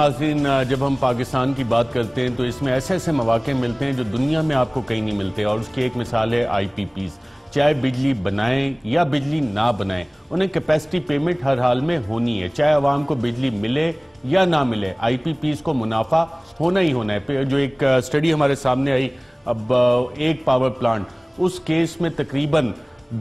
नाजरीन जब हम पाकिस्तान की बात करते हैं तो इसमें ऐसे ऐसे मौाक़े मिलते हैं जो दुनिया में आपको कहीं नहीं मिलते। और उसकी एक मिसाल है आई पी पीज़ चाहे बिजली बनाएँ या बिजली ना बनाएँ, उन्हें कैपेसिटी पेमेंट हर हाल में होनी है। चाहे आवाम को बिजली मिले या ना मिले आई पी पीज़ को मुनाफा होना ही होना है। जो एक स्टडी हमारे सामने आई, अब एक पावर प्लांट उस केस में तकरीबन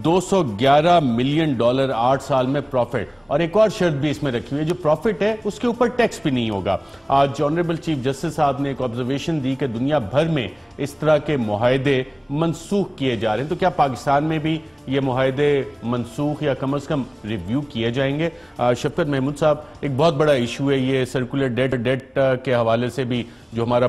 211 मिलियन डॉलर आठ साल में प्रॉफिट और एक और शर्त भी इसमें रखी हुई है, जो प्रॉफिट है, उसके ऊपर टैक्स भी नहीं होगा। आज ऑनरेबल चीफ जस्टिस साहब ने एक ऑब्जर्वेशन दी कि दुनिया भर में इस तरह के माहदे मनसूख किए जा रहे हैं। तो क्या पाकिस्तान में भी ये माहदे मनसूख या कम अज कम रिव्यू किए जाएँगे? शफकत महमूद साहब, एक बहुत बड़ा इशू है ये सर्कुलर डेट डेट के हवाले से भी जो हमारा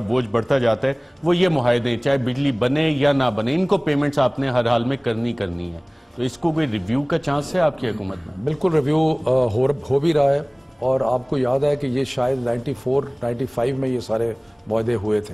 बोझ बढ़ता जाता है, वो ये माहदे चाहे बिजली बने या ना बने, इनको पेमेंट्स आपने हर हाल में करनी करनी है। तो इसको कोई रिव्यू का चांस है आपकी हुकूमत में? बिल्कुल रिव्यू हो हो भी रहा है और आपको याद है कि ये शायद 94 95 में ये सारे माहदे हुए थे।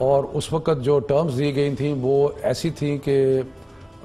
और उस वक्त जो टर्म्स दी गई थी, वो ऐसी थी कि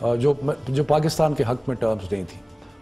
जो जो पाकिस्तान के हक में टर्म्स नहीं थी।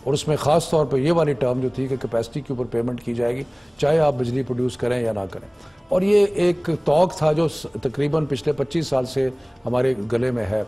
और उसमें ख़ास तौर पर ये वाली टर्म जो थी कि कैपेसिटी के ऊपर पेमेंट की जाएगी, चाहे आप बिजली प्रोड्यूस करें या ना करें। और ये एक तोक था जो तकरीबन पिछले 25 साल से हमारे गले में है।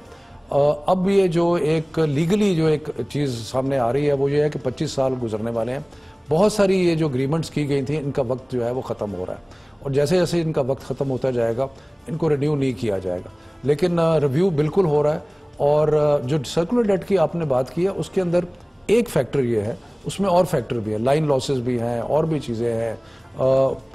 अब ये जो एक लीगली जो एक चीज़ सामने आ रही है, वो ये है कि 25 साल गुजरने वाले हैं। बहुत सारी ये जो अग्रीमेंट्स की गई थी, इनका वक्त जो है वो ख़त्म हो रहा है। और जैसे जैसे इनका वक्त ख़त्म होता जाएगा, इनको रिन्यू नहीं किया जाएगा। लेकिन रिव्यू बिल्कुल हो रहा है। और जो सर्कुलर डेट की आपने बात की है, उसके अंदर एक फैक्टर ये है, उसमें और फैक्टर भी है। लाइन लॉसेस भी हैं, और भी चीज़ें हैं।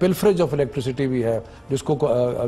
पिलफ्रेज ऑफ़ इलेक्ट्रिसिटी भी है, जिसको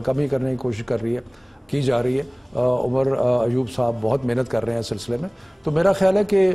कमी करने की कोशिश कर रही है। की जा रही है। उमर अयूब साहब बहुत मेहनत कर रहे हैं सिलसिले में। तो मेरा ख्याल है कि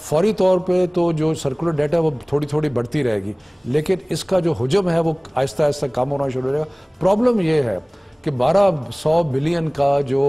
फौरी तौर पे तो जो सर्कुलर डेटा वो थोड़ी थोड़ी बढ़ती रहेगी। लेकिन इसका जो हजम है वो आहिस्ता आहिस्ता कम होना शुरू हो जाएगा। प्रॉब्लम ये है कि 1200 बिलियन का जो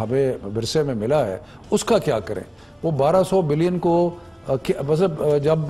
हमें विरसे में मिला है, उसका क्या करें? वो 1200 बिलियन को मतलब जब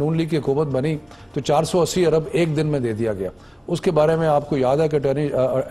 नून लीग की हुकूमत बनी तो 480 अरब एक दिन में दे दिया गया। उसके बारे में आपको याद है कि अटर्नी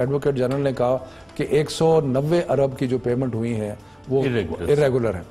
एडवोकेट जनरल ने कहा कि 190 अरब की जो पेमेंट हुई है वो इरेगुलर है।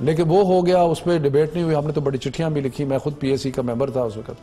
लेकिन वो हो गया उस पर डिबेट नहीं हुई हमने तो बड़ी चिट्ठियाँ भी लिखी मैं खुद पीएससी का मेंबर था उस वक्त।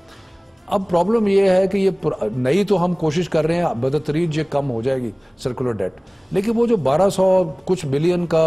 अब प्रॉब्लम ये है कि ये नई तो हम कोशिश कर रहे हैं बदतरीज ये कम हो जाएगी सर्कुलर डेट लेकिन वो जो 1200 कुछ बिलियन का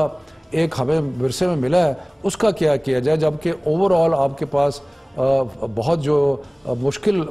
एक हमें विरसे में मिला है, उसका क्या किया जाए, जबकि ओवरऑल आपके पास बहुत जो मुश्किल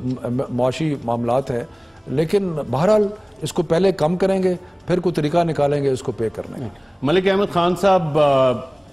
मुआशी मामला हैं, लेकिन बहरहाल इसको पहले कम करेंगे, फिर कोई तरीका निकालेंगे इसको पे करने मलिक अहमद खान साहब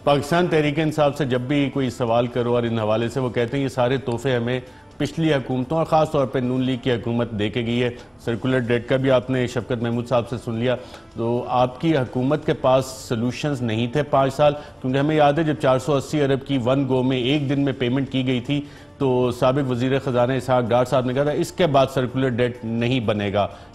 पाकिस्तान तहरीक इंसाफ से जब भी कोई सवाल करो और इन हवाले से वो कहते हैं, ये सारे तोहफे हमें पिछली हुकूमतों और ख़ास तौर पर नून लीग की हुकूमत दे के गई है। सर्कुलर डेट का भी आपने शफकत महमूद साहब से सुन लिया। तो आपकी हुकूमत के पास सोलूशंस नहीं थे पाँच साल, क्योंकि हमें याद है जब 480 अरब की वन गो में एक दिन में पेमेंट की गई थी तो सबक वज़ीर ख़जाना इसहाक डार साहब ने कहा था, इसके बाद सर्कुलर डेट नहीं बनेगा,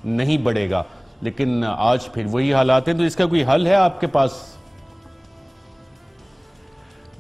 नहीं बढ़ेगा। लेकिन आज फिर वही हालात हैं तो इसका कोई हल है आपके पास?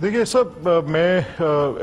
देखिए सर मैं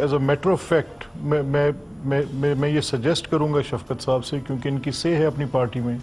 as a matter of fact मैं मैं मैं ये सजेस्ट करूँगा शफकत साहब से क्योंकि इनकी से है अपनी पार्टी में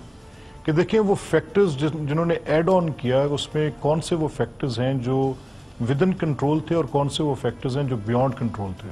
कि देखिए वो फैक्टर्स जिन्होंने एड ऑन किया उसमें कौन से वो फैक्टर्स हैं जो विद इन कंट्रोल थे और कौन से वो फैक्टर्स हैं जो बियॉन्ड कंट्रोल थे।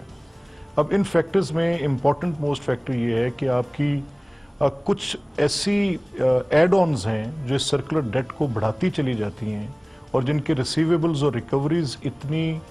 अब इन फैक्टर्स में इंपॉर्टेंट मोस्ट फैक्टर ये है कि आपकी आ, कुछ ऐसी एड ऑन्स हैं जो सर्कुलर डेट को बढ़ाती चली जाती हैं और जिनके रिसीवेबल्स और रिकवरीज इतनी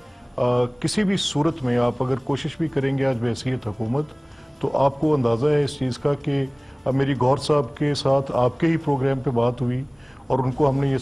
किसी भी सूरत में आप अगर कोशिश भी करेंगे आज वैसीत हुकूमत तो आपको अंदाज़ा है इस चीज़ का कि अब मेरी गौर साहब के साथ आपके ही प्रोग्राम पे बात हुई और उनको हमने ये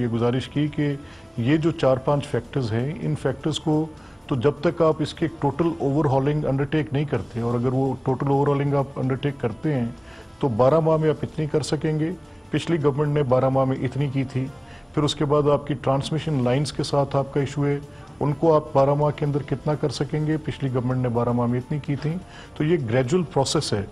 ये गुजारिश की कि ये जो चार पाँच फैक्टर्स हैं, इन फैक्टर्स को तो जब तक आप इसके टोटल ओवरहॉलिंग अंडरटेक नहीं करते और अगर वो टोटल ओवरहॉलिंग आप अंडरटेक करते हैं तो 12 माह में आप इतनी कर सकेंगे। पिछली गवर्नमेंट ने 12 माह में इतनी की थी। फिर उसके बाद आपकी ट्रांसमिशन लाइंस के साथ आपका इशू है। उनको आप बारह माह के अंदर कितना कर सकेंगे? पिछली गवर्नमेंट ने बारह माह में इतनी की थी। तो ये ग्रेजुअल प्रोसेस है।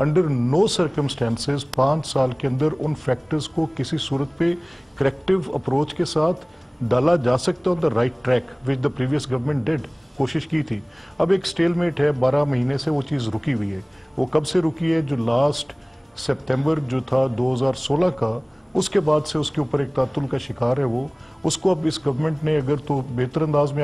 अंडर नो सर्कमस्टेंसेज पाँच साल के अंदर उन फैक्टर्स को किसी सूरत पे करेक्टिव अप्रोच के साथ डाला जा सकता on the right track which the previous government did कोशिश की थी। अब एक स्टेलमेट है, बारह महीने से वो चीज़ रुकी हुई है। वो कब से रुकी है? जो लास्ट सितंबर जो था 2016 का उसके बाद से उसके ऊपर एक तातुल का शिकार है वो। उसको अब इस गवर्नमेंट ने अगर तो बेहतर अंदाज में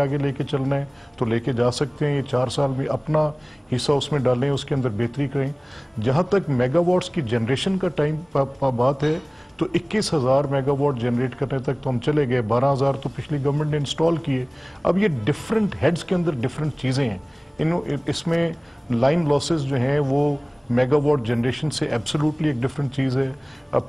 आगे लेके चलना है तो लेके जा सकते हैं। ये चार साल में अपना हिस्सा उसमें डालें उसके अंदर बेहतरी करें। जहाँ तक मेगावाट्स की जनरेशन का टाइम बात है तो 21,000 मेगावाट जनरेट करने तक तो हम चले गए। 12,000 तो पिछली गवर्नमेंट ने इंस्टॉल किए। अब ये डिफरेंट हेड्स के अंदर डिफरेंट चीज़ें हैं। इन इसमें लाइन लॉसेस जो हैं वो मेगावाट जनरेशन से एब्सोल्युटली एक डिफरेंट चीज़ है। अब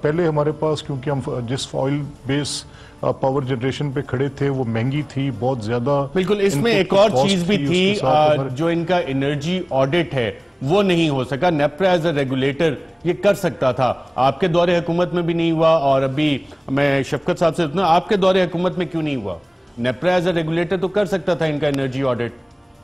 पहले हमारे पास क्योंकि हम जिस ऑयल बेस पावर जनरेशन पे खड़े थे वो महँगी थी बहुत ज़्यादा बिल्कुल इसमें एक और चीज़ भी थी आ, जो इनका एनर्जी ऑडिट है वो नहीं हो सका। नेप्रा एज ए रेगुलेटर ये कर सकता था। आपके दौरे हुकूमत में भी नहीं हुआ और अभी मैं शफकत साहब से आपके दौरे हुकूमत में क्यों नहीं हुआ? नेप्रा एज ए रेगुलेटर तो कर सकता था इनका एनर्जी ऑडिट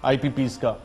आईपीपीस का।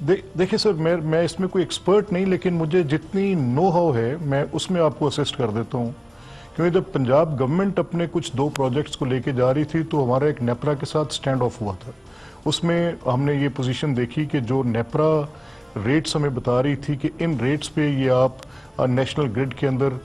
दे, देखिए सर मैं मैं इसमें कोई एक्सपर्ट नहीं लेकिन मुझे जितनी नो हाउ है मैं उसमें आपको असिस्ट कर देता हूँ। क्योंकि जब पंजाब गवर्नमेंट अपने कुछ दो प्रोजेक्ट्स को लेके जा रही थी तो हमारा एक नेपरा के साथ स्टैंड ऑफ़ हुआ था। उसमें हमने ये पोजीशन देखी कि जो नेपरा रेट्स हमें बता रही थी कि इन रेट्स पे ये आप नेशनल ग्रिड के अंदर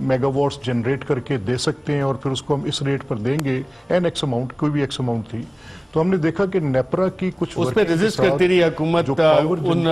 मेगावाट्स जनरेट करके दे सकते हैं और फिर उसको हम इस रेट पर देंगे एन एक्स अमाउंट कोई भी एक्स अमाउंट थी। तो हमने देखा कि नेपरा की कुछ उस पर रेजिस्ट करती रही हुकूमत उन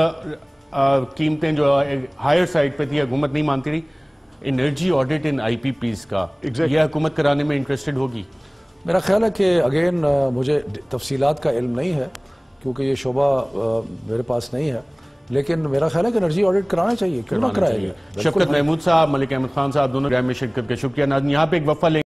कीमतें जो हायर साइड पे थी हुकूमत नहीं मानती रही। एनर्जी ऑडिट इन आईपीपीस का exactly. यह हुकूमत कराने में इंटरेस्टेड होगी। मेरा ख्याल है कि अगेन मुझे तफसीलात का इल्म नहीं है क्योंकि ये शोबा मेरे पास नहीं है। लेकिन मेरा ख्याल है कि एनर्जी ऑडिट कराना चाहिए क्यों ना कराएँगे शफकत महमूद साहब मलिक अहमद खान साहब दोनों में शिरकत का शुक्रिया। यहाँ पे एक वफा